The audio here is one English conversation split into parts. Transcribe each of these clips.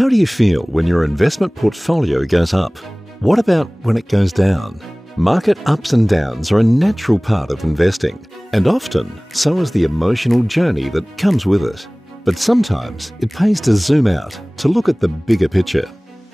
How do you feel when your investment portfolio goes up? What about when it goes down? Market ups and downs are a natural part of investing, and often so is the emotional journey that comes with it. But sometimes it pays to zoom out to look at the bigger picture.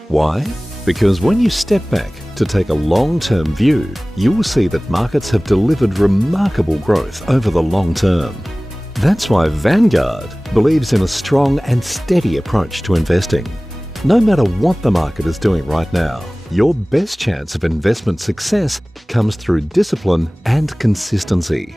Why? Because when you step back to take a long term view, you will see that markets have delivered remarkable growth over the long term. That's why Vanguard believes in a strong and steady approach to investing. No matter what the market is doing right now, your best chance of investment success comes through discipline and consistency.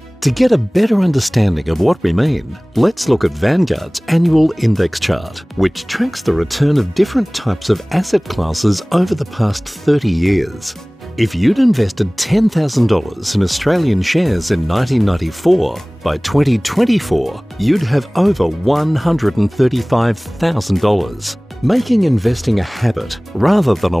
To get a better understanding of what we mean, let's look at Vanguard's annual index chart, which tracks the return of different types of asset classes over the past 30 years. If you'd invested $10,000 in Australian shares in 1994, by 2024 you'd have over $135,000. Making investing a habit rather than a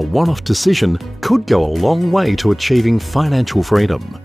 one off decision could go a long way to achieving financial freedom.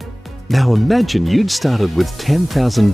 Now imagine you'd started with $10,000 in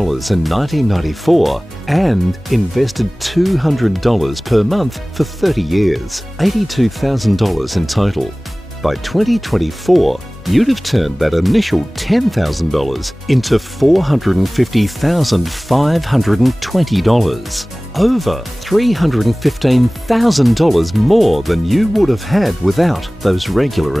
1994 and invested $200 per month for 30 years, $82,000 in total. By 2024, you'd have turned that initial $10,000 into $450,520, over $315,000 more than you would have had without those regular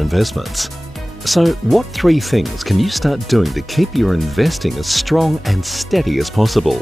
investments. So, what three things can you start doing to keep your investing as strong and steady as possible?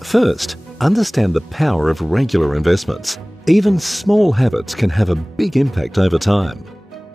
First, understand the power of regular investments. Even small habits can have a big impact over time.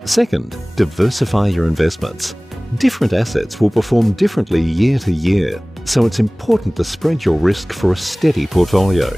Second, diversify your investments. Different assets will perform differently year to year, so it's important to spread your risk for a steady portfolio.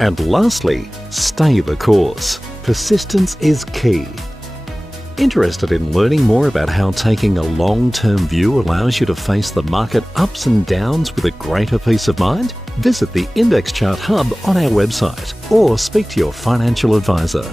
And lastly, stay the course. Persistence is key. Interested in learning more about how taking a long term view allows you to face the market ups and downs with a greater peace of mind? Visit the Index Chart Hub on our website or speak to your financial advisor.